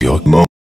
Your mom.